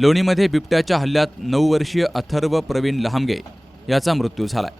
लोणीमध्ये बिबट्याच्या हल्ल्यात नऊ वर्षीय अथर्व प्रवीण लहामगे याचा मृत्यू झालाय.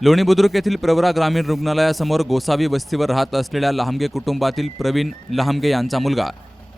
लोणी बुद्रुक येथील प्रवरा ग्रामीण रुग्णालयासमोर गोसावी वस्तीवर राहत असलेल्या लहामगे कुटुंबातील प्रवीण लहामगे यांचा मुलगा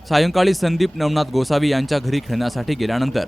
सायंकाळी संदीप नवनाथ गोसावी यांच्या घरी खेळण्यासाठी गेल्यानंतर.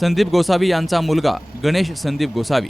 संदीप गोसावी यांचा मुलगा गणेश संदीप गोसावी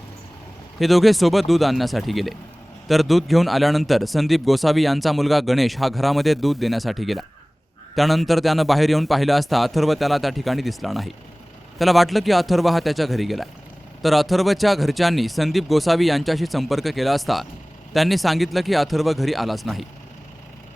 हे दोघे सोबत दूध आणण्यासाठी गेले. तर दूध घेऊन आल्यानंतर संदीप गोसावी यांचा मुलगा गणेश हा घरामध्ये दूध देण्यासाठी गेला. त्यानंतर त्यानं बाहेर येऊन पाहिलं असता अथर्व त्याला त्या ठिकाणी दिसला नाही. त्याला वाटलं की अथर्व हा त्याच्या घरी गेला तर अथर्वच्या घरच्यांनी संदीप गोसावी यांच्याशी संपर्क केला असता त्यांनी सांगितलं की अथर्व घरी आलाच नाही.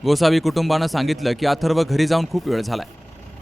गोसावी कुटुंबानं सांगितलं की अथर्व घरी जाऊन खूप वेळ झालाय.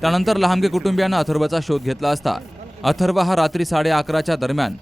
त्यानंतर लहानगे कुटुंबियानं अथर्वचा शोध घेतला असता अथर्व हा रात्री साडे अकराच्या दरम्यान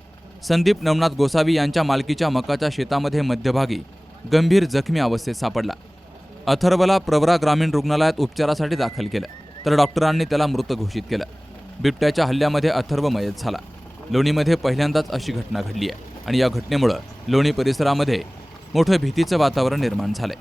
संदीप नवनाथ गोसावी यांच्या मालकीच्या मकाच्या शेतामध्ये मध्यभागी गंभीर जखमी अवस्थेत सापडला. अथर्वला प्रवरा ग्रामीण रुग्णालयात उपचारासाठी दाखल केलं तर डॉक्टरांनी त्याला मृत घोषित केलं. बिबट्याच्या हल्ल्यामध्ये अथर्व मयत झाला. लोणीमध्ये पहिल्यांदाच अशी घटना घडली आहे आणि या घटनेमुळं लोणी परिसरामध्ये मोठं भीतीचं वातावरण निर्माण झालंय.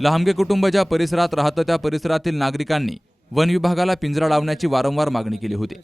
लहामगे कुटुंब ज्या परिसरात राहतं त्या परिसरातील नागरिकांनी वन विभागाला पिंजरा लावण्याची वारंवार मागणी केली होती.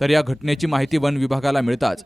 तर या घटनेची माहिती वन विभागाला मिळताच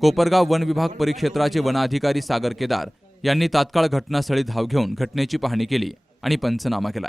कोपरगाव वन विभाग परिक्षेत्राचे वनाधिकारी सागर केदार यांनी तात्काळ घटनास्थळी धाव घेऊन घटनेची पाहणी केली आणि पंचनामा केला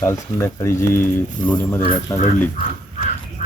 काल संध्याकाळी जी लोणीमध्ये घटना घडली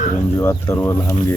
रंजीवात सर्व लहानगे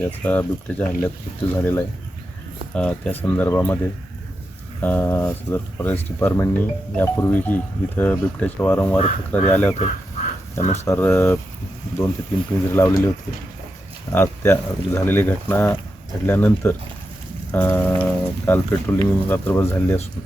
याचा बिबट्याच्या हल्ल्यात मृत्यू झालेला आहे. त्या संदर्भामध्ये सदर फॉरेस्ट डिपार्टमेंटनी यापूर्वीही इथं बिबट्याच्या वारंवार तक्रारी आल्या होत्या. त्यानुसार दोन ते तीन पिंजरे लावलेले होते. आज त्या झालेली घटना घडल्यानंतर काल पेट्रोलिंग रात्रभर झाली असून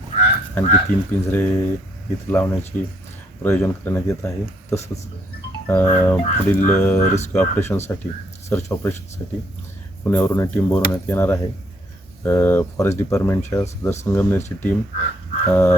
आणखी तीन पिंजरे इथं लावण्याची प्रयोजन करण्यात येत आहे. तसंच पुढील रेस्क्यू ऑपरेशनसाठी सर्च ऑपरेशनसाठी पुण्यावरून एक टीम बोलवण्यात येणार आहे. फॉरेस्ट डिपार्टमेंटच्या सदर संगमनेरची टीम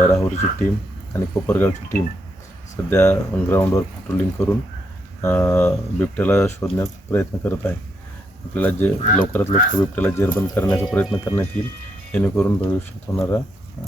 राहुरीची टीम आणि कोपरगावची टीम सध्या ग्राउंडवर पेट्रोलिंग करून बिबट्याला शोधण्यात प्रयत्न करत आहे. आपल्याला जे लवकरात लवकर बिबट्याला जेरबंद करण्याचा प्रयत्न करण्यात येईल. जेणेकरून भविष्यात होणारा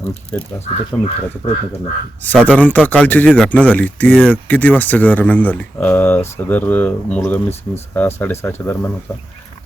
आणखी काही त्रास होतो कमी करायचा प्रयत्न करण्यात येईल. साधारणतः कालची जी घटना झाली ती किती वाजताच्या दरम्यान झाली? अ, सदर मुलगा मिसिंग सहा साडेसहाच्या दरम्यान होता.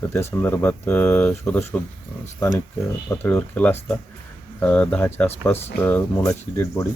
तर त्या संदर्भात अ, शोधाशोध स्थानिक अ, पातळीवर केला असता. अ, दहाच्या आसपास अ, मुलाची डेड बॉडी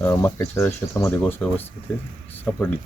मक्याच्या शेतामध्ये वस्ती ते सापडली.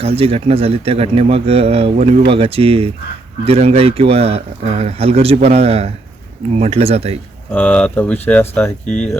काल जी घटना झाली त्या घटनेमाग अ, वन विभागाची दिरंगाई किंवा हलगर्जीपणा म्हटलं जात आहे. अ, आता विषय असा आहे की अ,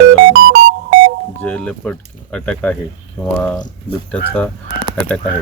जे लेपट अटॅक आहे किंवा बिबट्याचा अटॅक आहे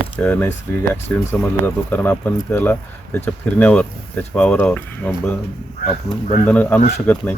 एक नैसर्गिक ॲक्सिडेंट समजला जातो. कारण आपण त्याला त्याच्या फिरण्यावर त्याच्या वावरावर अ, ब आपण बंधनं आणू शकत नाही.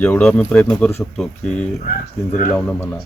जेवढं आम्ही प्रयत्न करू शकतो की पिंजरे लावणं म्हणा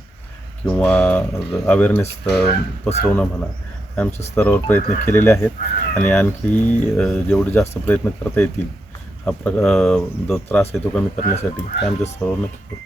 किंवा अवेअरनेस पसरवणं म्हणा आमच्या स्तरावर प्रयत्न केलेले आहेत आणि आणखी जेवढे जास्त प्रयत्न करता येतील हा प्रकार जो त्रास आहे तो कमी करण्यासाठी ते आमच्या स्तरावर नक्की करू.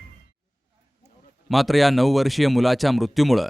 मात्र या नऊ वर्षीय मुलाच्या मृत्यूमुळं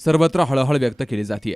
सर्वत्र हळहळ व्यक्त केली जाते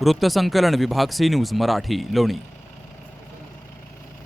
वृत्तसंकलन विभाग सी न्यूज मराठी लोणी.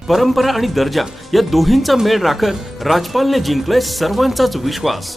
परंपरा आणि दर्जा या दोहींचा मेळ राखत राजपालने जिंकलाय सर्वांचाच विश्वास.